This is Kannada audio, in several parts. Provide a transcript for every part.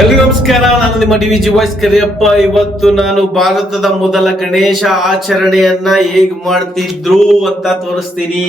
ಎಲ್ರಿಗೂ ನಮಸ್ಕಾರ. ನಾನು ನಿಮ್ಮ D V G voice Kariyappa. ಇವತ್ತು ನಾನು ಭಾರತದ ಮೊದಲ ಗಣೇಶ ಆಚರಣೆಯನ್ನ ಹೇಗ್ ಮಾಡ್ತಿದ್ರು ಅಂತ ತೋರಿಸ್ತೀನಿ.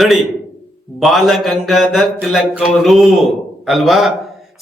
ನೋಡಿ, ಬಾಲ ಗಂಗಾಧರ್ ತಿಲಕ್ ಅವರು. ಅಲ್ವಾ?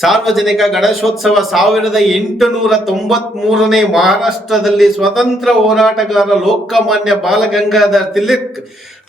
ಸಾರ್ವಜನಿಕ ಗಣೇಶೋತ್ಸವ ಸಾವಿರದ ಎಂಟುನೂರ ತೊಂಬತ್ ಮೂರನೇ ಮಹಾರಾಷ್ಟ್ರದಲ್ಲಿ ಸ್ವತಂತ್ರ ಹೋರಾಟಗಾರ ಲೋಕಮಾನ್ಯ ಬಾಲ ಗಂಗಾಧರ್ ತಿಲಕ್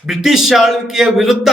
ಬ್ರಿಟಿಷ್ ಆಳ್ವಿಕೆಯ ವಿರುದ್ಧ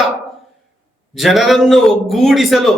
ಜನರನ್ನು ಒಗ್ಗೂಡಿಸಲು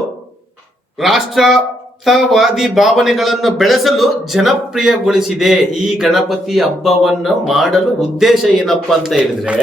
ರಾಷ್ಟ್ರವಾದಿ ಭಾವನೆಗಳನ್ನು ಬೆಳೆಸಲು ಜನಪ್ರಿಯಗೊಳಿಸಿದೆ. ಈ ಗಣಪತಿ ಹಬ್ಬವನ್ನು ಮಾಡಲು ಉದ್ದೇಶ ಏನಪ್ಪಾ ಅಂತ ಹೇಳಿದ್ರೆ,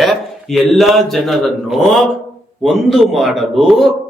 ಎಲ್ಲ ಜನರನ್ನು ಒಂದು ಮಾಡಲು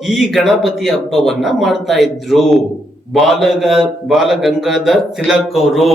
ಈ ಗಣಪತಿ ಹಬ್ಬವನ್ನ ಮಾಡ್ತಾ ಇದ್ರು. ಬಾಲಗ, ಬಾಲಗಂಗಾಧರ್ ತಿಲಕ್ ಅವರು.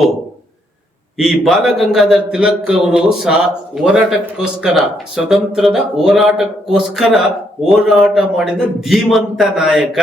ಈ ಬಾಲಗಂಗಾಧರ್ ತಿಲಕ್ ಅವರು ಸಾ ಹೋರಾಟಕ್ಕೋಸ್ಕರ, ಸ್ವತಂತ್ರದ ಹೋರಾಟಕ್ಕೋಸ್ಕರ ಹೋರಾಟ ಮಾಡಿದ ಧೀಮಂತ ನಾಯಕ.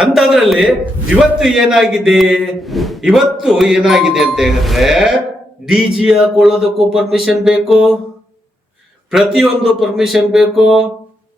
ಅಂತದ್ರಲ್ಲಿ ಇವತ್ತು ಏನಾಗಿದೆ? ಇವತ್ತು ಏನಾಗಿದೆ ಅಂತ ಹೇಳಿದ್ರೆ ಡಿ ಜಿ ಹಾಕೊಳ್ಳೋದಕ್ಕೂ ಪರ್ಮಿಷನ್ ಬೇಕು, ಪ್ರತಿಯೊಂದು ಪರ್ಮಿಷನ್ ಬೇಕು,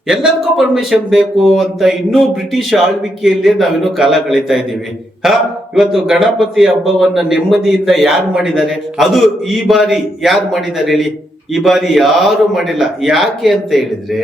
ಎಲ್ಲದಕ್ಕೂ ಪರ್ಮಿಷನ್ ಬೇಕು ಅಂತ ಇನ್ನೂ ಬ್ರಿಟಿಷ್ ಆಳ್ವಿಕೆಯಲ್ಲಿ ನಾವಿನ್ನು ಕಾಲ ಕಳೀತಾ ಇದ್ದೀವಿ. ಹ, ಇವತ್ತು ಗಣಪತಿ ಹಬ್ಬವನ್ನ ನೆಮ್ಮದಿಯಿಂದ ಯಾರು ಮಾಡಿದ್ದಾರೆ? ಅದು ಈ ಬಾರಿ ಯಾರು ಮಾಡಿದ್ದಾರೆ ಹೇಳಿ? ಈ ಬಾರಿ ಯಾರು ಮಾಡಿಲ್ಲ. ಯಾಕೆ ಅಂತ ಹೇಳಿದ್ರೆ,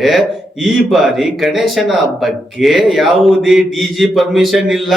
ಈ ಬಾರಿ ಗಣೇಶನ ಹಬ್ಬಕ್ಕೆ ಯಾವುದೇ ಡಿ ಜಿ ಪರ್ಮಿಷನ್ ಇಲ್ಲ.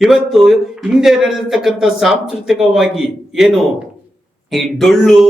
ಇವತ್ತು ಹಿಂದೆ ನಡೆದಿರ್ತಕ್ಕಂಥ ಸಾಂಸ್ಕೃತಿಕವಾಗಿ ಏನು, ಈ ಡೊಳ್ಳು,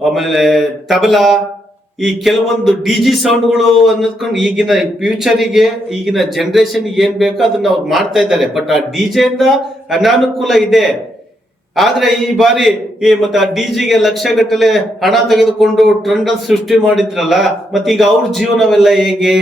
ಆಮೇಲೆ ತಬಲಾ, ಈ ಕೆಲವೊಂದು ಡಿ ಜಿ ಸೌಂಡ್ಗಳು ಅನ್ನೋದ್ಕೊಂಡು ಈಗಿನ ಫ್ಯೂಚರಿಗೆ ಈಗಿನ ಜನರೇಷನ್ ಏನ್ ಬೇಕೋ ಅದನ್ನ ಅವ್ರು ಮಾಡ್ತಾ ಇದ್ದಾರೆ. ಬಟ್ ಆ ಡಿ ಇಂದ ಅನಾನುಕೂಲ ಇದೆ. ಆದ್ರೆ ಈ ಬಾರಿ ಈ ಮತ್ತೆ ಆ ಡಿ ಜಿಗೆ ಲಕ್ಷ ಗಟ್ಟಲೆ ಹಣ ತೆಗೆದುಕೊಂಡು ಟ್ರೆಂಡ್ ಸೃಷ್ಟಿ ಮಾಡಿದ್ರಲ್ಲ ಮತ್ತೀಗ ಅವ್ರ ಜೀವನವೆಲ್ಲ ಹೇಗೆ?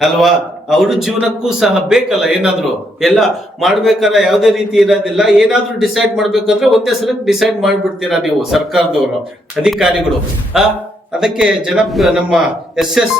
ಅಲ್ವಾ? ಅವ್ರ ಜೀವನಕ್ಕೂ ಸಹ ಬೇಕಲ್ಲ ಏನಾದ್ರು? ಎಲ್ಲ ಮಾಡ್ಬೇಕಲ್ಲ ಯಾವುದೇ ರೀತಿ ಇರೋದಿಲ್ಲ. ಏನಾದ್ರೂ ಡಿಸೈಡ್ ಮಾಡ್ಬೇಕಂದ್ರೆ ಒಂದೇ ಸಲ ಡಿಸೈಡ್ ಮಾಡ್ಬಿಡ್ತೀರಾ ನೀವು ಸರ್ಕಾರದವರು ಅಧಿಕಾರಿಗಳು, ಆ? ಅದಕ್ಕೆ ಜನ ನಮ್ಮ ಎಸ್ ಎಸ್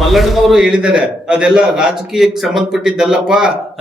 ಮಲ್ಲಣ್ಣನವರು ಹೇಳಿದ್ದಾರೆ, ಅದೆಲ್ಲ ರಾಜಕೀಯಕ್ಕೆ ಸಂಬಂಧಪಟ್ಟಿದ್ದಲ್ಲಪ್ಪ.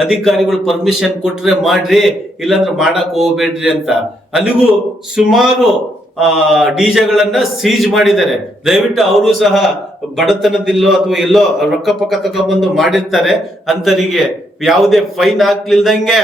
ಅಧಿಕಾರಿಗಳು ಪರ್ಮಿಷನ್ ಕೊಟ್ರೆ ಮಾಡ್ರಿ, ಇಲ್ಲಾಂದ್ರೆ ಮಾಡಕ್ ಹೋಗ್ಬೇಡ್ರಿ ಅಂತ. ಅಲ್ಲಿಗೂ ಸುಮಾರು, ಆ ಡಿಜೆಗಳನ್ನ ಸೀಜ್ ಮಾಡಿದ್ದಾರೆ. ದಯವಿಟ್ಟು ಅವರು ಸಹ ಬಡತನದಿಲ್ಲೋ ಅಥವಾ ಎಲ್ಲೋ ರೊಕ್ಕ ಪಕ್ಕ ತಗೊಂಡ್ಬಂದು ಮಾಡಿರ್ತಾರೆ. ಅಂತರಿಗೆ ಯಾವುದೇ ಫೈನ್ ಹಾಕ್ಲಿಲ್ದಂಗೆ,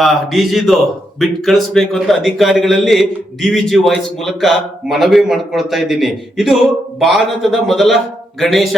ಆ ಡಿಜಿದು ಬಿಟ್ ಕಳಿಸ್ಬೇಕು ಅಂತ ಅಧಿಕಾರಿಗಳಲ್ಲಿ ಡಿವಿಜಿ ವಾಯ್ಸ್ ಮೂಲಕ ಮನವಿ ಮಾಡ್ಕೊಳ್ತಾ ಇದ್ದೀನಿ. ಇದು ಭಾರತದ ಮೊದಲ ಗಣೇಶ.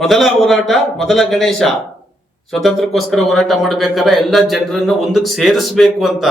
ಮೊದಲ ಹೋರಾಟ, ಮೊದಲ ಗಣೇಶ. ಸ್ವತಂತ್ರಕ್ಕೋಸ್ಕರ ಹೋರಾಟ ಮಾಡ್ಬೇಕಾದ್ರೆ ಎಲ್ಲ ಜನರನ್ನು ಒಂದಕ್ಕೆ ಸೇರಿಸ್ಬೇಕು ಅಂತ.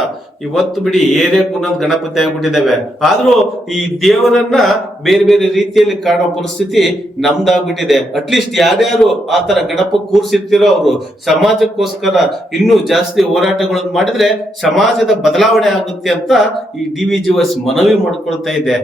ಇವತ್ತು ಬಿಡಿ ಏರಿಯಾಕ್ಕೆ ಒಂದೊಂದು ಗಣಪತಿ ಆಗ್ಬಿಟ್ಟಿದ್ದಾವೆ. ಆದ್ರೂ ಈ ದೇವರನ್ನ ಬೇರೆ ಬೇರೆ ರೀತಿಯಲ್ಲಿ ಕಾಣೋ ಪರಿಸ್ಥಿತಿ ನಮ್ದಾಗ್ಬಿಟ್ಟಿದೆ. ಅಟ್ಲೀಸ್ಟ್ ಯಾರ್ಯಾರು ಆತರ ತರ ಗಣಪ ಕೂರ್ಸಿರ್ತಿರೋ ಅವರು, ಸಮಾಜಕ್ಕೋಸ್ಕರ ಇನ್ನೂ ಜಾಸ್ತಿ ಹೋರಾಟಗಳನ್ನು ಮಾಡಿದ್ರೆ ಸಮಾಜದ ಬದಲಾವಣೆ ಆಗುತ್ತೆ ಅಂತ ಈ ಡಿ ವಿ ಜಿ ವೈಸ್ ಮನವಿ ಮಾಡ್ಕೊಳ್ತಾ ಇದೆ.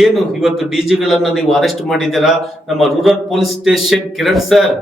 ಏನು, ಇವತ್ತು ಡಿ ಜಿಗಳನ್ನ ನೀವು ಅರೆಸ್ಟ್ ಮಾಡಿದ್ದೀರಾ? ನಮ್ಮ rural police station Kiran sir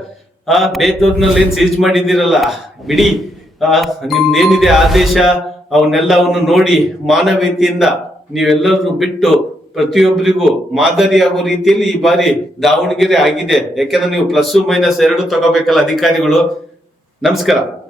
ಆ ಬೇತೂರ್ನಲ್ಲಿ ಏನ್ ಸೀಜ್ ಮಾಡಿದ್ದೀರಲ್ಲ? ಬಿಡಿ. ಆ, ನಿಮ್ದೇನಿದೆ ಆದೇಶ? ಅವನ್ನೆಲ್ಲವನ್ನು ನೋಡಿ ಮಾನವೀಯತೆಯಿಂದ ನೀವೆಲ್ಲರನ್ನು ಬಿಟ್ಟು ಪ್ರತಿಯೊಬ್ಬರಿಗೂ ಮಾದರಿಯಾಗುವ ರೀತಿಯಲ್ಲಿ ಈ ಬಾರಿ ದಾವಣಗೆರೆ ಆಗಿದೆ. ಯಾಕೆಂದ್ರೆ ನೀವು ಪ್ಲಸ್ ಮೈನಸ್ ಎರಡು ತಗೋಬೇಕಲ್ಲ ಅಧಿಕಾರಿಗಳು. ನಮಸ್ಕಾರ.